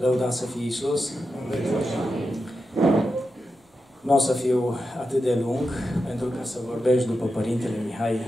Lăuda să fie Iisus. Nu o să fiu atât de lung, pentru că să vorbești după Părintele Mihai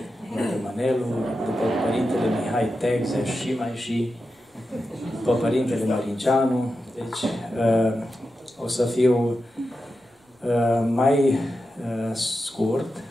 Mănelu, după Părintele Mihai Tegze și mai și după Părintele Mărinceanu. Deci uh, o să fiu uh, mai uh, scurt.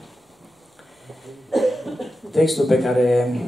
Textul pe care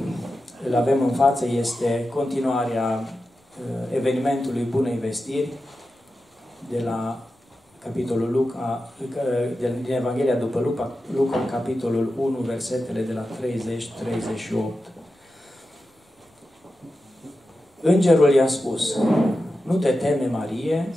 îl avem în față este continuarea uh, evenimentului Bunei Vestiri de la capitolul Luca, uh, din Evanghelia după Luca, Luca, capitolul 1, versetele de la 30-38. Îngerul i-a spus, nu te teme, Marie,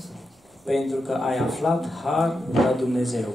pentru că ai aflat har la Dumnezeu.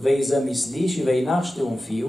Vei zămisli și vei naște un fiu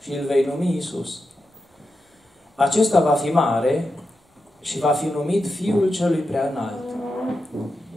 și îl vei numi Isus. Acesta va fi mare și va fi numit Fiul Celui Preanalt.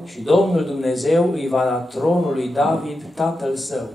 Și Domnul Dumnezeu îi va da tronul lui David, tatăl său.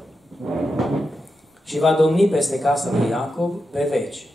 Și va domni peste casa lui Iacob pe veci,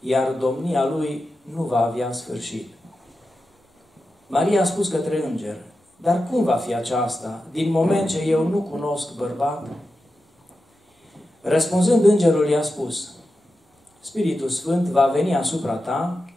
iar domnia lui nu va avea sfârșit. Maria a spus către înger, dar cum va fi aceasta, din moment ce eu nu cunosc bărbatul? Răspunzând îngerul i-a spus, Spiritul Sfânt va veni asupra ta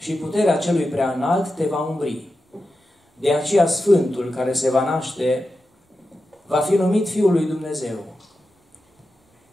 și puterea celui prea înalt te va umbri. De aceea Sfântul care se va naște va fi numit Fiul lui Dumnezeu.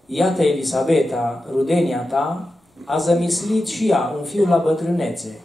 Iată Elisabeta, rudenia ta, a zămislit și ea un fiu la bătrânețe.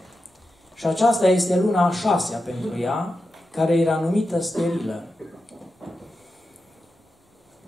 Și aceasta este luna a șasea pentru ea, care era numită sterilă.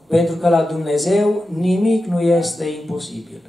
Pentru că la Dumnezeu nimic nu este imposibil.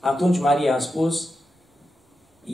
Atunci Maria a spus,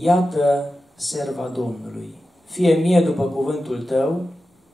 Iată serva Domnului, fie mie după cuvântul tău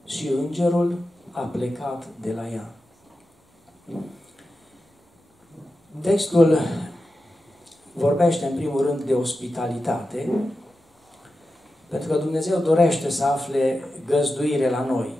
și îngerul a plecat de la ea. Textul vorbește în primul rând de ospitalitate, pentru că Dumnezeu dorește să afle găzduire la noi.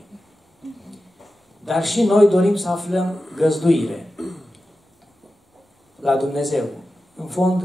Dar și noi dorim să aflăm găzduire la Dumnezeu. În fond,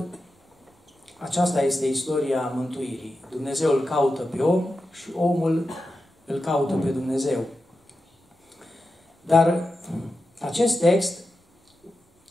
aceasta este istoria mântuirii. Dumnezeu îl caută pe om și omul îl caută pe Dumnezeu. Dar acest text,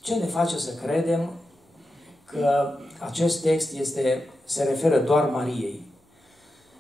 ce ne face să credem că acest text este, se referă doar Mariei?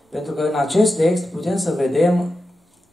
Pentru că în acest text putem să vedem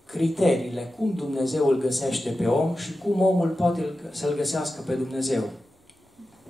criteriile, cum Dumnezeu îl găsește pe om și cum omul poate să-L găsească pe Dumnezeu.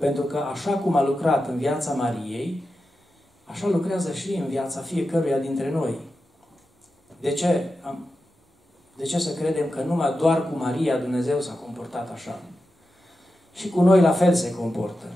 Pentru că așa cum a lucrat în viața Mariei, așa lucrează și în viața fiecăruia dintre noi. De ce? De ce să credem că numai doar cu Maria Dumnezeu s-a comportat așa? Și cu noi la fel se comportă.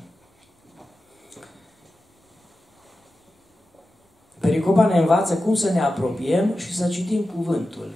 Pericopa ne învață cum să ne apropiem și să citim cuvântul.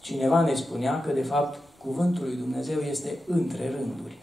Cineva ne spunea că, de fapt, cuvântul lui Dumnezeu este între rânduri.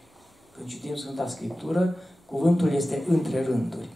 Când citim Sfânta Scriptură, cuvântul este între rânduri.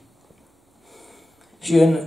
Și în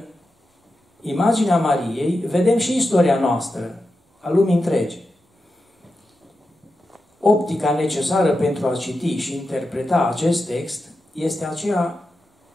imaginea Mariei vedem și istoria noastră, a lumii întregi. Optica necesară pentru a citi și interpreta acest text este aceea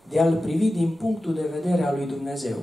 de a-l privi din punctul de vedere al lui Dumnezeu.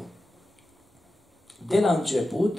De la început,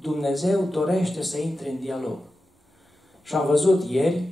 Dumnezeu dorește să intre în dialog. Și am văzut ieri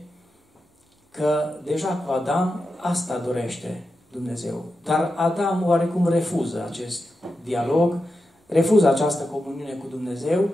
că deja cu Adam asta dorește Dumnezeu. Dar Adam oarecum refuză acest dialog, refuză această comuniune cu Dumnezeu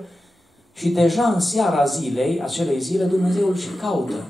și deja în seara zilei, acelei zile, Dumnezeu îl și caută.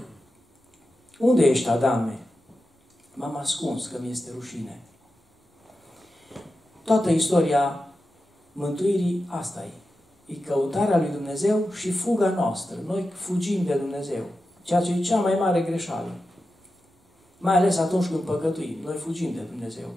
Unde ești, Adame? M-am ascuns că mi este rușine. Toată istoria mântuirii asta e. E căutarea lui Dumnezeu și fuga noastră. Noi fugim de Dumnezeu. Ceea ce e cea mai mare greșeală. Mai ales atunci când păcătuim. Noi fugim de Dumnezeu.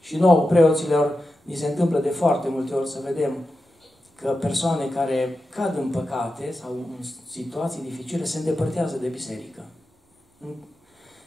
Și nouă, preoților, ni se întâmplă de foarte multe ori să vedem că persoane care cad în păcate sau în situații dificile se îndepărtează de biserică.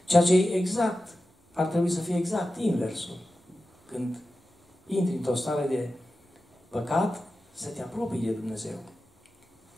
Ceea ce e exact, ar trebui să fie exact inversul. Când intri într-o stare de păcat, să te apropii de Dumnezeu.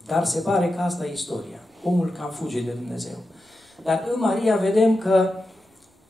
Dar se pare că asta e istoria. Omul cam fuge de Dumnezeu. Dar în Maria vedem că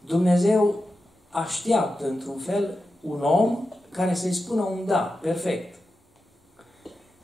Dumnezeu așteaptă, într-un fel, un om care să-i spună un da, perfect.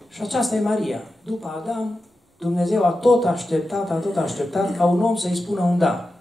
Și aceasta e Maria. După Adam, Dumnezeu a tot așteptat, a tot așteptat ca un om să-i spună un da.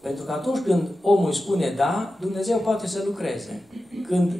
Pentru că atunci când omul îi spune da, Dumnezeu poate să lucreze. Când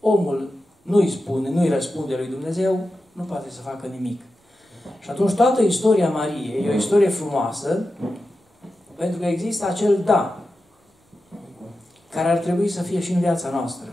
omul nu-i spune, nu-i răspunde lui Dumnezeu, nu poate să facă nimic. Și atunci toată istoria Mariei e o istorie frumoasă, pentru că există acel da, care ar trebui să fie și în viața noastră.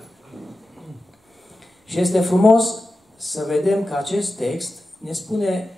Și este frumos să vedem că acest text ne spune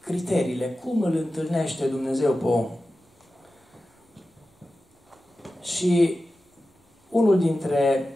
criteriile, cum îl întâlnește Dumnezeu pe om. Și unul dintre,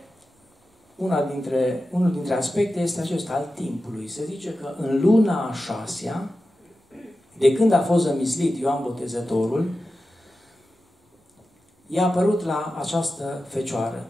una dintre, unul dintre aspecte este acesta al timpului. Se zice că în luna a șasea, de când a fost zămislit Ioan Botezătorul, i-a apărut la această fecioară.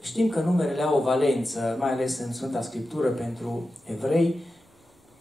Știm că numerele au o valență, mai ales în Sfânta Scriptură pentru evrei.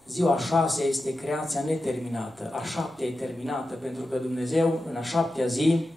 Ziua șasea este creația neterminată, a șaptea e terminată, pentru că Dumnezeu în a șaptea zi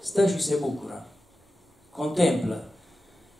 stă și se bucură, contemplă.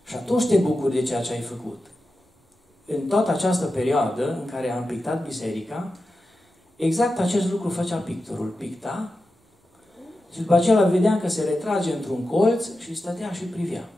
Și atunci te bucuri de ceea ce ai făcut. În toată această perioadă în care am pictat biserica, exact acest lucru făcea pictorul. Picta și după aceea vedeam că se retrage într-un colț și stătea și privea.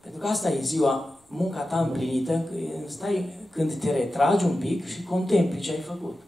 Pentru că asta e ziua, munca ta împlinită, stai când te retragi un pic și contempli ce ai făcut.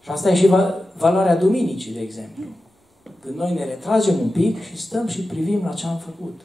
Și asta e și valoarea duminicii, de exemplu. Când noi ne retragem un pic și stăm și privim la ce am făcut.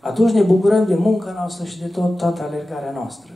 Atunci ne bucurăm de munca noastră și de tot, toată alergarea noastră.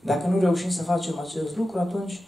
Dacă nu reușim să facem acest lucru, atunci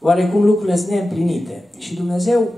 oarecum lucrurile sunt neîmplinite. Și Dumnezeu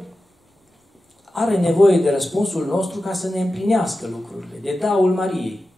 are nevoie de răspunsul nostru ca să ne împlinească lucrurile, de daul Mariei.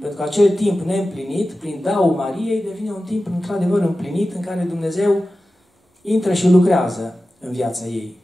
Pentru că acel timp neîmplinit, prin daul Mariei, devine un timp într-adevăr împlinit în care Dumnezeu intră și lucrează în viața ei.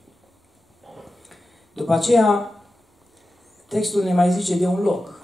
După aceea, textul ne mai zice de un loc,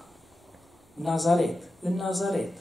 Nazaret, în Nazaret,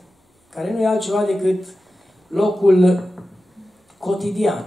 care nu e altceva decât locul cotidian,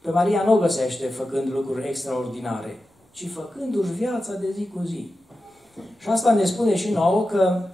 pe Maria nu o găsește făcând lucruri extraordinare, ci făcându-și viața de zi cu zi. Și asta ne spune și nouă că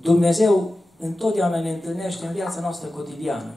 Dumnezeu întotdeauna ne întâlnește în viața noastră cotidiană.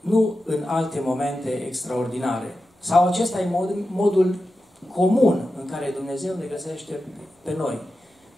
Nu în alte momente extraordinare. Sau acesta e mod, modul comun în care Dumnezeu ne găsește pe noi.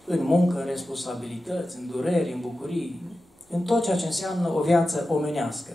În muncă, în responsabilități, în dureri, în bucurii, în tot ceea ce înseamnă o viață omenească.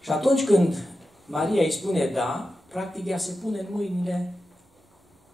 Și atunci când Maria îi spune da, practic ea se pune în mâinile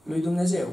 lui Dumnezeu.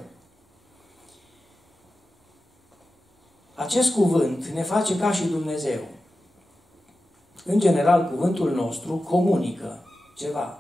Acest cuvânt ne face ca și Dumnezeu. În general, cuvântul nostru comunică ceva,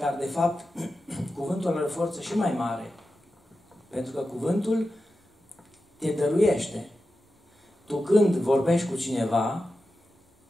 dar de fapt cuvântul are forță și mai mare. Pentru că cuvântul te dăruiește. Tu când vorbești cu cineva,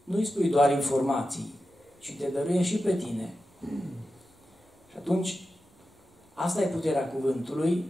nu îi spui doar informații, și te dăruie și pe tine. Și atunci, asta e puterea cuvântului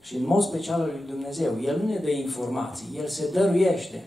și în mod special al lui Dumnezeu. El nu ne dă informații, El se dăruiește.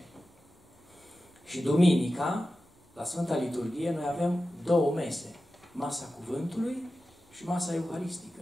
Și duminica, la Sfânta Liturghie, noi avem două mese. Masa cuvântului și masa euharistică.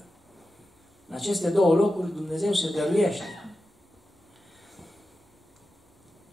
În aceste două locuri Dumnezeu se dăruiește.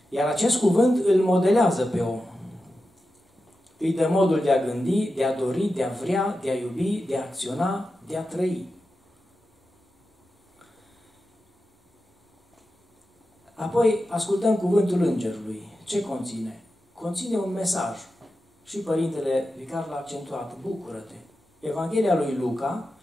Iar acest cuvânt îl modelează pe om îi dă modul de a gândi, de a dori, de a vrea, de a iubi, de a acționa, de a trăi. Apoi ascultăm cuvântul Îngerului. Ce conține? Conține un mesaj. Și Părintele Vicar l-a accentuat. Bucură-te! Evanghelia lui Luca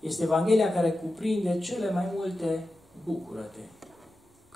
este Evanghelia care cuprinde cele mai multe bucură-te.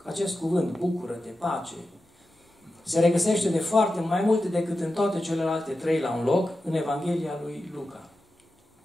Acest cuvânt, bucură-te, pace, se regăsește de foarte mai multe decât în toate celelalte trei la un loc în Evanghelia lui Luca.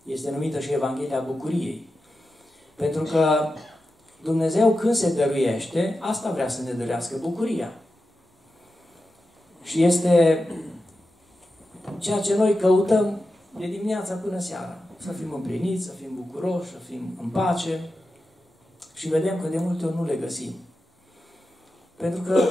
Este numită și Evanghelia Bucuriei. Pentru că Dumnezeu când se dăruiește, asta vrea să ne dărească bucuria. Și este ceea ce noi căutăm de dimineața până seara. Să fim împliniți, să fim bucuroși, să fim în pace. Și vedem că de multe ori nu le găsim. Pentru că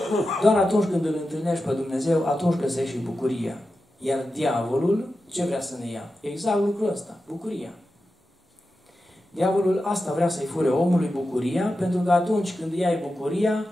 doar atunci când îl întâlnești pe Dumnezeu, atunci găsești și bucuria. Iar diavolul, ce vrea să ne ia? Exact lucrul ăsta, bucuria. Diavolul asta vrea să-i fure omului bucuria, pentru că atunci când îi ai bucuria,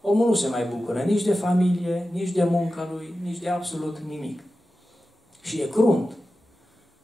omul nu se mai bucură nici de familie, nici de munca lui, nici de absolut nimic. Și e crunt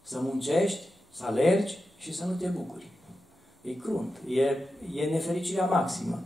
să muncești, să alergi și să nu te bucuri. E crunt, e, e nefericirea maximă.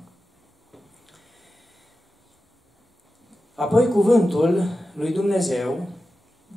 Apoi cuvântul lui Dumnezeu,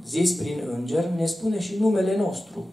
zis prin înger, ne spune și numele nostru.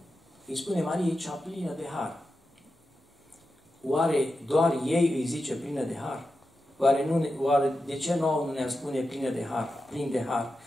Îi spune Mariei cea plină de har. Oare doar ei îi zice plină de har? Oare, nu, oare de ce nouă nu ne spune plină de har, plin de har?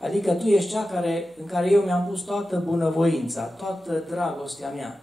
Adică tu ești cea care, în care eu mi-am pus toată bunăvoința, toată dragostea mea.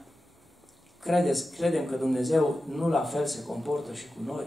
Credeți, credem că Dumnezeu nu la fel se comportă și cu noi?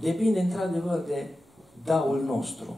Depinde într-adevăr de daul nostru.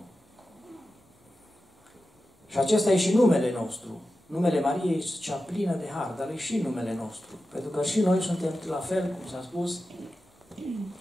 Și acesta e și numele nostru. Numele Mariei este cea plină de har, dar e și numele nostru. Pentru că și noi suntem la fel, cum s-a spus,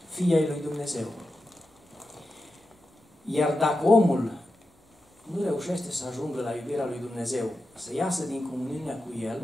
fiei lui Dumnezeu. Iar dacă omul nu reușește să ajungă la iubirea lui Dumnezeu, să iasă din comuniunea cu El,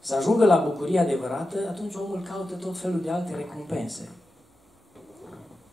să ajungă la bucuria adevărată, atunci omul caută tot felul de alte recompense.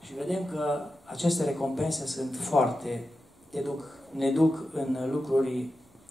Și vedem că aceste recompense sunt foarte, te duc, ne duc în lucruri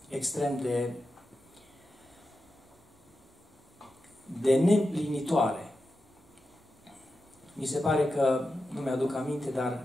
extrem de, de neîmplinitoare. Mi se pare că, nu mi-aduc aminte, dar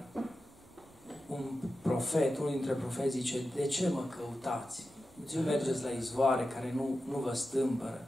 un profet, unul dintre profeți zice, de ce mă căutați? De ce mergeți la izvoare care nu, nu vă stâmpără?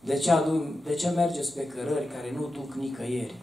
De ce, adu- de ce mergeți pe cărări care nu duc nicăieri?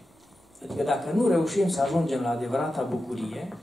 Adică dacă nu reușim să ajungem la adevărata bucurie,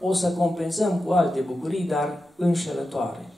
o să compensăm cu alte bucurii, dar înșelătoare.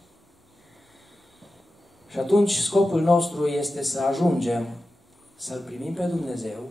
Și atunci scopul nostru este să ajungem să-L primim pe Dumnezeu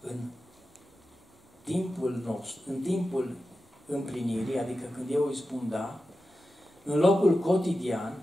în timpul nostru, în timpul împlinirii, adică când eu îi spun da, în locul cotidian,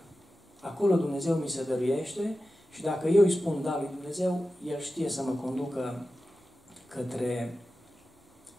acolo Dumnezeu mi se dăruiește și dacă eu îi spun da lui Dumnezeu, El știe să mă conducă către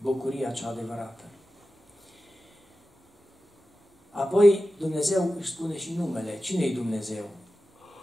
bucuria cea adevărată. Apoi Dumnezeu își spune și numele. cine e Dumnezeu?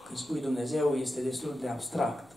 Când spui Dumnezeu este destul de abstract.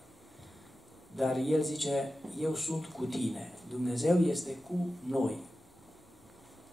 Dar El zice, eu sunt cu tine. Dumnezeu este cu noi.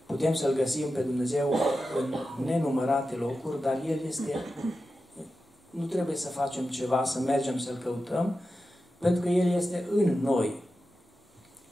Putem să-L găsim pe Dumnezeu în nenumărate locuri, dar El este... Nu trebuie să facem ceva, să mergem să-L căutăm, pentru că El este în noi.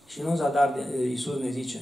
Și nu zadar de Iisus ne zice,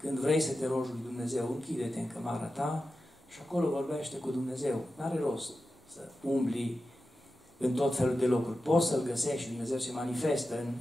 când vrei să te rogi lui Dumnezeu, închide-te în cămara ta și acolo vorbește cu Dumnezeu. N-are rost să umbli în tot felul de locuri. Poți să-L găsești și Dumnezeu se manifestă, în,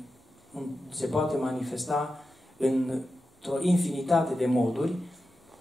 în, se poate manifesta într-o infinitate de moduri,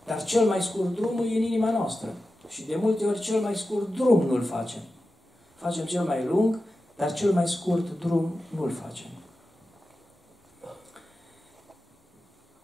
dar cel mai scurt drum e în inima noastră. Și de multe ori cel mai scurt drum nu-l facem. Facem cel mai lung, dar cel mai scurt drum nu-l facem.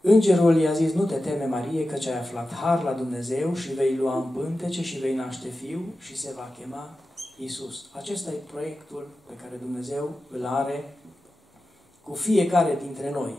Îngerul i-a zis, nu te teme, Marie, că ai aflat har la Dumnezeu și vei lua în pântece și vei naște fiu și se va chema Isus. Acesta e proiectul pe care Dumnezeu îl are cu fiecare dintre noi.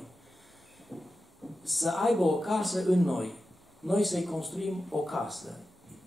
Să aibă o casă în noi. Noi să-i construim o casă.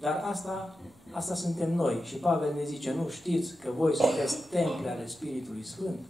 Dar asta, asta suntem noi. Și Pavel ne zice, nu știți că voi sunteți temple ale Spiritului Sfânt?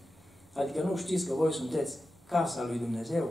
Adică nu știți că voi sunteți casa lui Dumnezeu?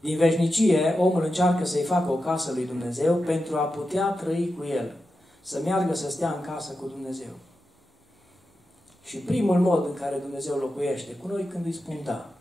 Din veșnicie, omul încearcă să-i facă o casă lui Dumnezeu pentru a putea trăi cu El. Să meargă să stea în casă cu Dumnezeu. Și primul mod în care Dumnezeu locuiește cu noi când îi spun da.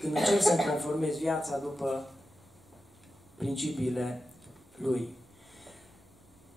Când încerc să-mi conformez viața după principiile Lui.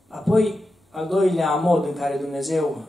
Apoi, al doilea mod în care Dumnezeu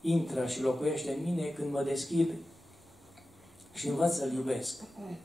intră și locuiește în mine când mă deschid și învăț să-L iubesc.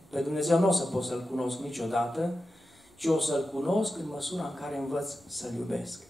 Pe Dumnezeu nu o să pot să-L cunosc niciodată, ci o să-L cunosc în măsura în care învăț să-L iubesc.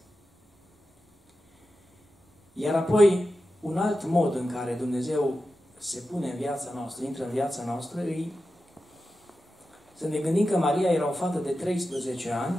Iar apoi, un alt mod în care Dumnezeu se pune în viața noastră, intră în viața noastră, e să ne gândim că Maria era o fată de 13 ani,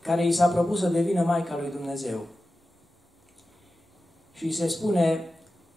care i s-a propus să devină Maica lui Dumnezeu. Și îi se spune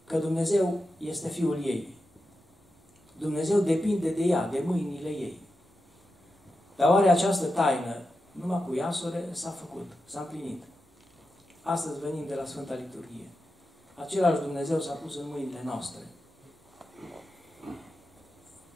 că Dumnezeu este Fiul ei. Dumnezeu depinde de ea, de mâinile ei. Dar oare această taină, numai cu Iasore, s-a făcut, s-a împlinit. Astăzi venim de la Sfânta Liturghie. Același Dumnezeu s-a pus în mâinile noastre.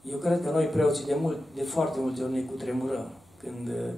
Eu cred că noi preoții de, mult, de foarte multe ori ne cutremurăm când uh,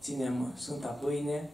ținem Sfânta Pâine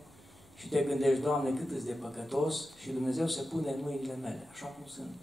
și te gândești, Doamne, cât îți de păcătos și Dumnezeu se pune în mâinile mele, așa cum sunt.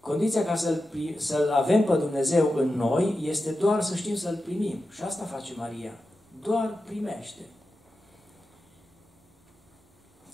Condiția ca să-l, să avem pe Dumnezeu în noi este doar să știm să-L primim. Și asta face Maria. Doar primește.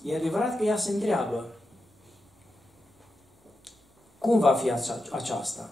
E adevărat că ea se întreabă cum va fi aceasta?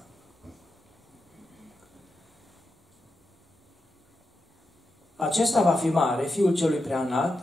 Acesta va fi mare, fiul celui preanalt,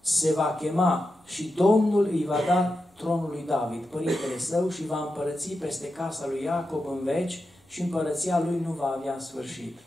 se va chema și Domnul îi va da tronul lui David, părintele său, și va împărăți peste casa lui Iacob în veci și împărăția lui nu va avea sfârșit.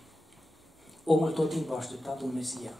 Omul tot timpul a așteptat un Mesia.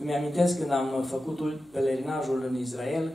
Îmi amintesc când am făcut pelerinajul în Israel,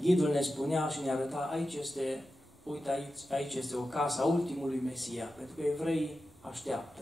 ghidul ne spunea și ne arăta, aici este, uite aici, aici este o casă a ultimului Mesia, pentru că evreii așteaptă.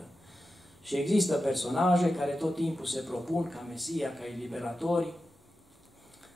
Și există personaje care tot timpul se propun ca Mesia, ca eliberatori,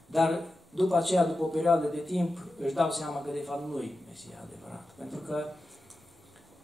dar după aceea, după o perioadă de timp, își dau seama că de fapt nu e Mesia adevărat. Pentru că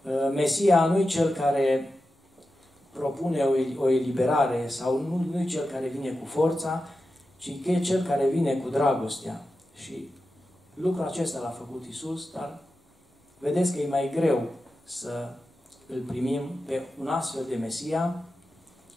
uh, Mesia nu e cel care propune o, o eliberare sau nu, nu e cel care vine cu forța, ci că e cel care vine cu dragostea. Și lucrul acesta l-a făcut Isus, dar vedeți că e mai greu să îl primim pe un astfel de Mesia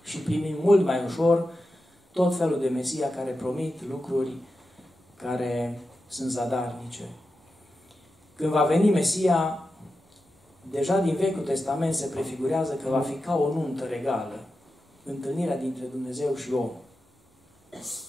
și primim mult mai ușor tot felul de Mesia care promit lucruri care sunt zadarnice. Când va veni Mesia, deja din Vechiul Testament se prefigurează că va fi ca o nuntă regală, întâlnirea dintre Dumnezeu și om.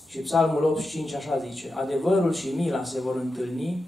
Și Psalmul 85 așa zice, adevărul și mila se vor întâlni,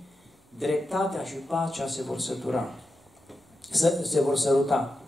dreptatea și pacea se vor sătura, se, se vor săruta.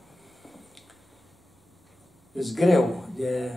Îs greu de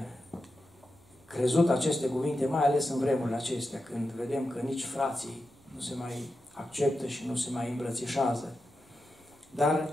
crezut aceste cuvinte, mai ales în vremurile acestea, când vedem că nici frații nu se mai acceptă și nu se mai îmbrățișează. Dar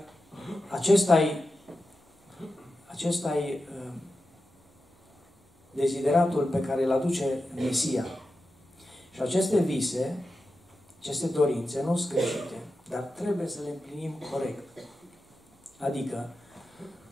acesta e, acesta e uh, dezideratul pe care îl aduce Mesia. Și aceste vise, aceste dorințe nu sunt greșite, dar trebuie să le împlinim corect. Adică,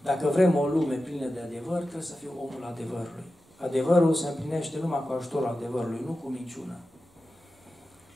dacă vrem o lume plină de adevăr, trebuie să fiu omul adevărului. Adevărul se împlinește numai cu ajutorul adevărului, nu cu minciună.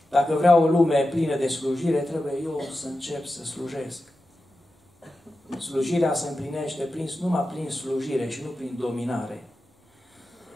Dacă vreau o lume plină de slujire, trebuie eu să încep să slujesc. Slujirea se împlinește prin, numai prin slujire și nu prin dominare.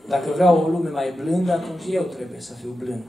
Dacă vreau o lume mai blândă, atunci eu trebuie să fiu blând.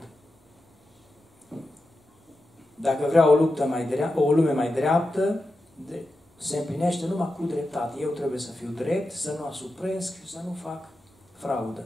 Dacă vreau o, luptă mai dreaptă, o lume mai dreaptă, de, se împlinește numai cu dreptate. Eu trebuie să fiu drept, să nu asupresc și să nu fac fraudă.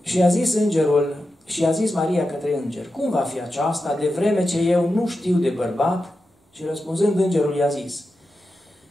Și a zis îngerul, și a zis Maria către înger, cum va fi aceasta de vreme ce eu nu știu de bărbat? Și răspunzând îngerul i-a zis,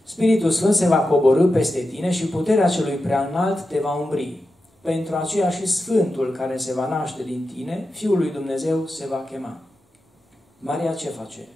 Spiritul Sfânt se va coborâ peste tine și puterea celui prea înalt te va umbri. Pentru aceea și Sfântul care se va naște din tine, Fiul lui Dumnezeu se va chema. Maria ce face?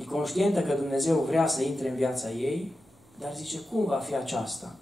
E conștientă că Dumnezeu vrea să intre în viața ei, dar zice, cum va fi aceasta?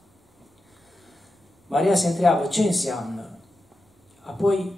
Maria se întreabă, ce înseamnă? Apoi,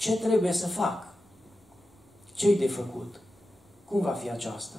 ce trebuie să fac? Ce-i de făcut? Cum va fi aceasta?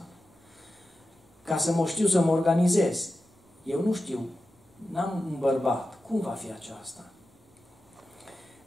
Ca să mă știu să mă organizez. Eu nu știu. N-am un bărbat. Cum va fi aceasta?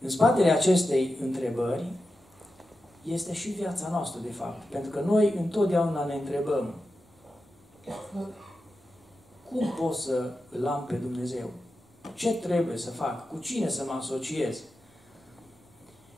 În spatele acestei întrebări este și viața noastră, de fapt. Pentru că noi întotdeauna ne întrebăm cum pot să îl am pe Dumnezeu? Ce trebuie să fac? Cu cine să mă asociez?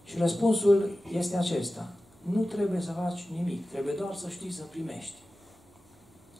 Și răspunsul este acesta. Nu trebuie să faci nimic, trebuie doar să știi să primești.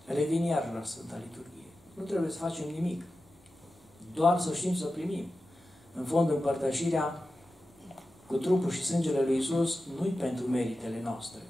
Revin iar la Sfânta Liturghie. Nu trebuie să facem nimic. Doar să știm să primim. În fond, împărtășirea cu trupul și sângele lui Isus nu-i pentru meritele noastre,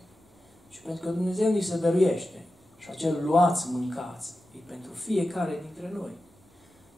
ci pentru că Dumnezeu ni se dăruiește. Și acel luați, mâncați, e pentru fiecare dintre noi.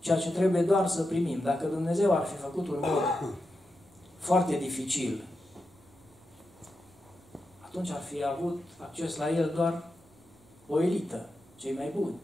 Ceea ce trebuie doar să primim. Dacă Dumnezeu ar fi făcut un mod foarte dificil, atunci ar fi avut acces la el doar o elită, cei mai buni.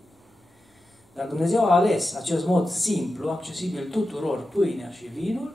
Dar Dumnezeu a ales acest mod simplu, accesibil tuturor, pâinea și vinul,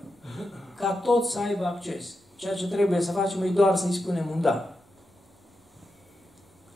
ca toți să aibă acces. Ceea ce trebuie să facem e doar să-i spunem un da.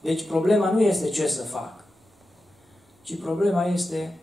Deci problema nu este ce să fac, ci problema este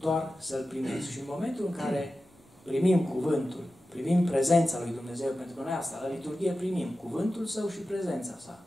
doar să-L primesc. Și în momentul în care primim cuvântul, primim prezența lui Dumnezeu, pentru că noi asta, la liturghie primim cuvântul Său și prezența Sa.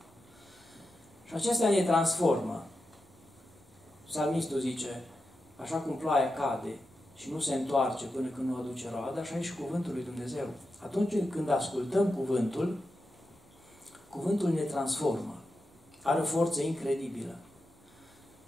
Și acestea ne transformă. Psalmistul zice, așa cum ploaia cade și nu se întoarce până când nu aduce roadă, așa e și cuvântul lui Dumnezeu. Atunci când ascultăm cuvântul, cuvântul ne transformă. Are o forță incredibilă.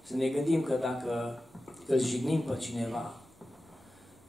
Să ne gândim că dacă îl jignim pe cineva,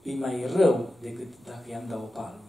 e mai rău decât dacă i-am dat o palmă.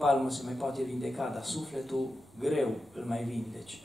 Palmă se mai poate vindeca, dar sufletul greu îl mai vindeci.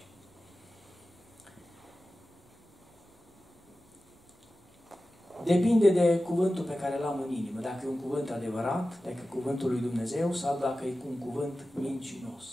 Depinde de cuvântul pe care l-am în inimă. Dacă e un cuvânt adevărat, dacă e cuvântul lui Dumnezeu sau dacă e un cuvânt mincinos.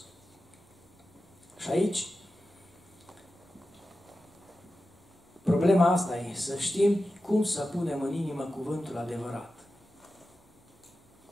Și aici, problema asta e să știm cum să punem în inimă cuvântul adevărat.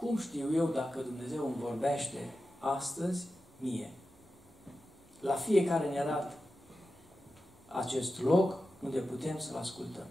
Cum știu eu dacă Dumnezeu îmi vorbește astăzi mie? La fiecare ne-a dat acest loc unde putem să-L ascultăm.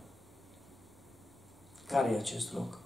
Care e acest loc?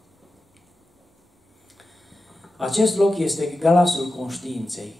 Acest loc este galasul conștiinței.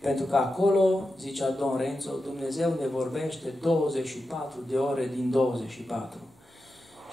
Pentru că acolo, zicea Don Renzo, Dumnezeu ne vorbește 24 de ore din 24.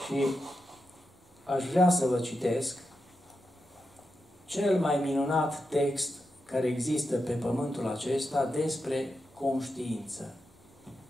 Și aș vrea să vă citesc cel mai minunat text care există pe pământul acesta despre conștiință.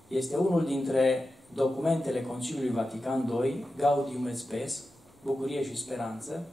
Este unul dintre documentele Conciliului Vatican II, Gaudium et Spes, Bucurie și Speranță.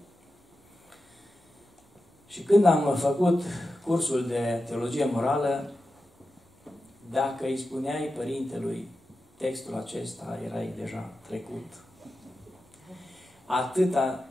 Și când am făcut cursul de teologie morală, dacă îi spuneai părintelui textul acesta, erai deja trecut. Atâta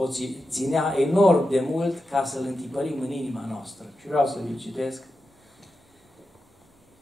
o ținea enorm de mult ca să-l întipărim în inima noastră. Și vreau să vi citesc.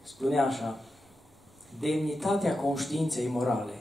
Spunea așa, demnitatea conștiinței morale.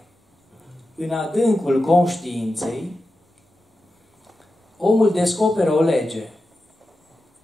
În adâncul conștiinței, omul descoperă o lege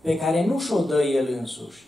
pe care nu și-o dă el însuși,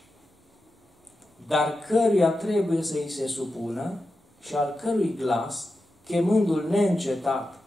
dar căruia trebuie să îi se supună și al cărui glas, chemându-l neîncetat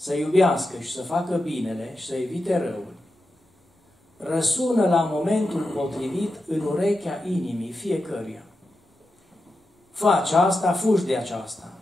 să iubească și să facă binele și să evite răul, răsună la momentul potrivit în urechea inimii fiecăruia. Faci asta, fugi de aceasta.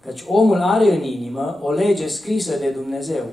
Căci omul are în inimă o lege scrisă de Dumnezeu.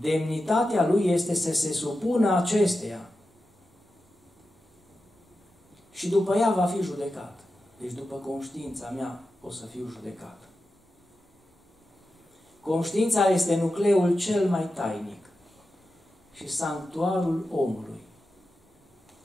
Demnitatea lui este să se supună acesteia. Și după ea va fi judecat. Deci după conștiința mea o să fiu judecat. Conștiința este nucleul cel mai tainic și sanctuarul omului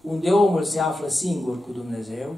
unde omul se află singur cu Dumnezeu,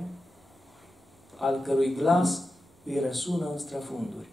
al cărui glas îi răsună în străfunduri.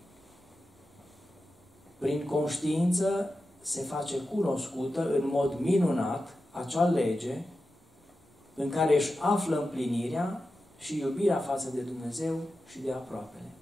Prin conștiință se face cunoscută în mod minunat acea lege în care își află împlinirea și iubirea față de Dumnezeu și de aproapele.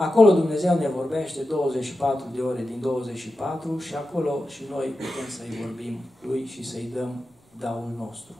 Acolo Dumnezeu ne vorbește 24 de ore din 24 și acolo și noi putem să-i vorbim Lui și să-i dăm daul nostru.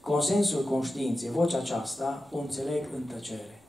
Consensul conștiinței, vocea aceasta, o înțeleg în tăcere.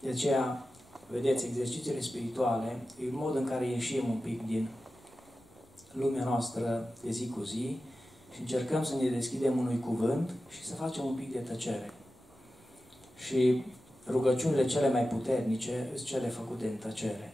De aceea, vedeți, exercițiile spirituale e un mod în care ieșim un pic din lumea noastră de zi cu zi și încercăm să ne deschidem unui cuvânt și să facem un pic de tăcere. Și rugăciunile cele mai puternice sunt cele făcute în tăcere.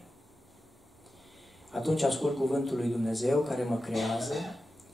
Atunci ascult cuvântul lui Dumnezeu care mă creează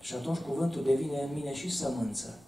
și atunci cuvântul devine în mine și sămânță.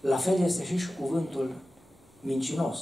La fel este și, și cuvântul mincinos.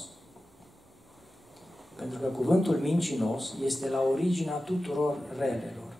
Pentru că cuvântul mincinos este la originea tuturor relelor.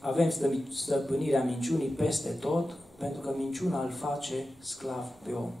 Avem stăpânirea minciunii peste tot, pentru că minciuna îl face sclav pe om.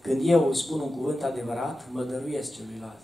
Când eu îi spun un cuvânt adevărat, mă dăruiesc celuilalt.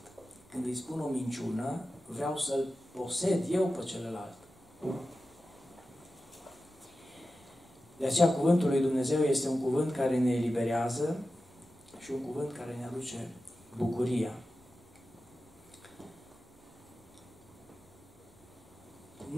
Când îi spun o minciună, vreau să-l posed eu pe celălalt. De aceea cuvântul lui Dumnezeu este un cuvânt care ne eliberează și un cuvânt care ne aduce bucuria.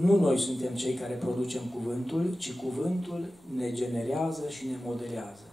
Nu noi suntem cei care producem cuvântul, ci cuvântul ne generează și ne modelează.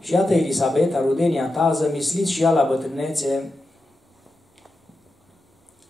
Și iată Elisabeta, rudenia tază, mislit și ea la bătrânețe,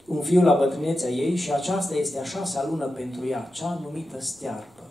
un fiu la bătrânețea ei și aceasta este a șasea lună pentru ea, cea numită stearpă.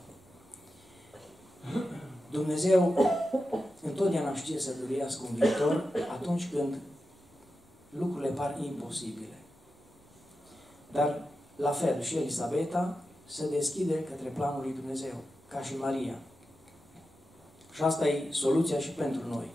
Dumnezeu întotdeauna știe să dăruiască un viitor atunci când lucrurile par imposibile. Dar, la fel, și Elisabeta se deschide către planul lui Dumnezeu, ca și Maria. Și asta e soluția și pentru noi.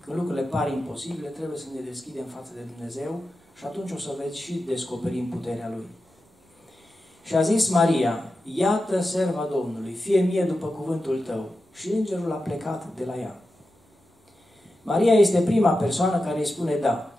Când lucrurile par imposibile, trebuie să ne deschidem față de Dumnezeu și atunci o să veți și descoperim puterea Lui. Și a zis Maria, iată serva Domnului, fie mie după cuvântul tău. Și îngerul a plecat de la ea. Maria este prima persoană care îi spune da.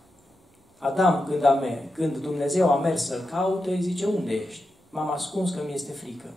Adam, când, a mers, când Dumnezeu a mers să-l caute, îi zice, unde ești? M-am ascuns că mi este frică.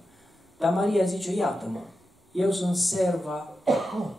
Dar Maria zice, iată-mă, eu sunt serva.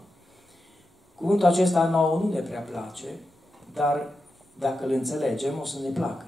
Cuvântul acesta nouă nu ne prea place, dar dacă îl înțelegem, o să ne placă.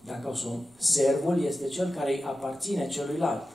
Dacă o să servul este cel care îi aparține celuilalt.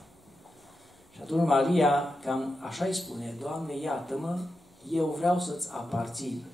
Și atunci Maria, cam așa îi spune, Doamne, iată-mă, eu vreau să-ți aparțin.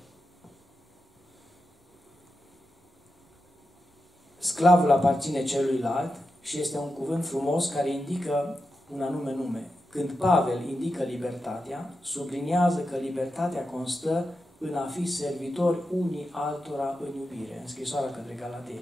Sclavul aparține celuilalt și este un cuvânt frumos care indică un anume nume. Când Pavel indică libertatea, subliniază că libertatea constă în a fi servitori unii altora în iubire, în scrisoarea către Galatei.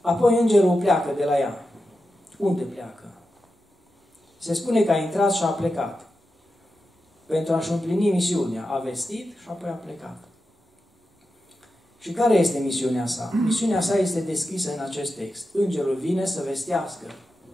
Apoi îngerul pleacă de la ea. Unde pleacă? Se spune că a intrat și a plecat. Pentru a-și împlini misiunea. A vestit și apoi a plecat. Și care este misiunea sa? Misiunea sa este descrisă în acest text. Îngerul vine să vestească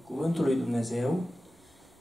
cuvântul lui Dumnezeu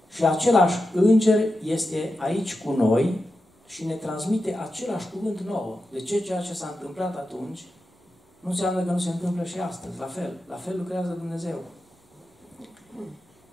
și același înger este aici cu noi și ne transmite același cuvânt nou. De ce ceea ce s-a întâmplat atunci nu înseamnă că nu se întâmplă și astăzi. La fel. La fel lucrează Dumnezeu.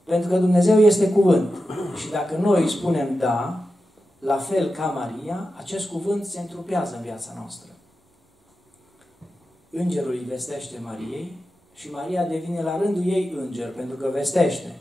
Pentru că Dumnezeu este cuvânt. Și dacă noi îi spunem da, la fel ca Maria, acest cuvânt se întrupează în viața noastră. Îngerul îi vestește Mariei și Maria devine la rândul ei înger, pentru că vestește.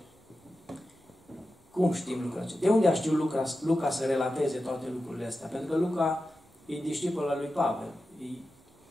Cum știm lucrul acesta? De unde a știut Luca, Luca să relateze toate lucrurile astea? Pentru că Luca e discipol al lui Pavel. E,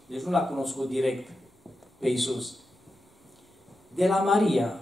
deci nu l-a cunoscut direct pe Isus. De la Maria,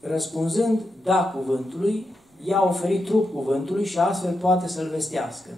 răspunzând da cuvântului, ea a oferit trup cuvântului și astfel poate să-l vestească.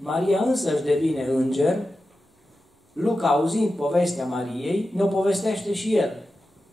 Maria însă își devine înger, Luca, auzind povestea Mariei, ne-o povestește și el,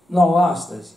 nouă astăzi.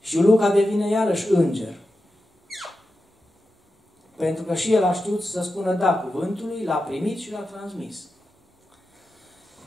Și Luca devine iarăși înger. Pentru că și el a știut să spună da cuvântului, l-a primit și l-a transmis.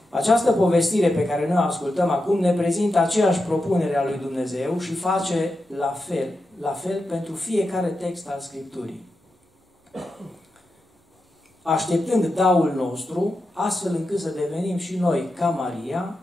Această povestire pe care noi o ascultăm acum ne prezintă aceeași propunere a lui Dumnezeu și face la fel, la fel pentru fiecare text al Scripturii. Așteptând daul nostru, astfel încât să devenim și noi ca Maria,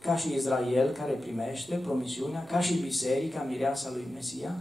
ca și Israel care primește promisiunea, ca și biserica, mireasa lui Mesia,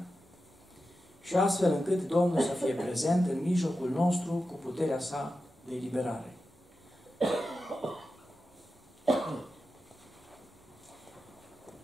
și astfel încât Domnul să fie prezent în mijlocul nostru cu puterea sa de eliberare.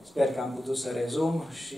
Sper că am putut să rezum și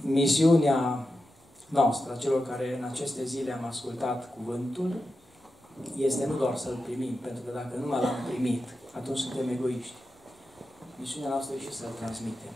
misiunea noastră, celor care în aceste zile am ascultat cuvântul, este nu doar să-l primim, pentru că dacă nu l-am primit, atunci suntem egoiști. Misiunea noastră e și să-l transmitem.